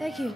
Thank you.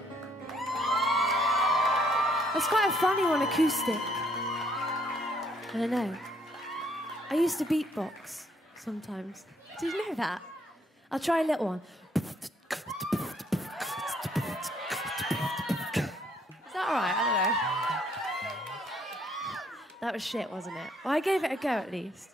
That's quite a funny one, acoustic. I don't know. I used to beatbox sometimes. Did you know that? I'll try a little one. Is that alright? I don't know. That was shit, wasn't it? Well, I gave it a go at least.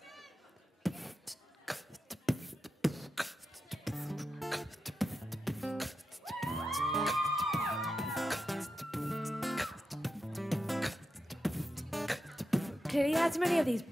Had too many of these.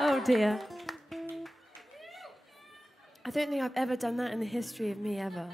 Oh dear. I don't think I've ever done that in the history of me ever.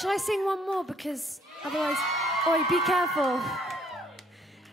Should I sing one more? Because otherwise. Oi, be careful. Are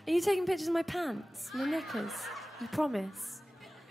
you taking pictures of my pants, my knickers? You promise?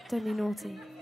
Don't be naughty.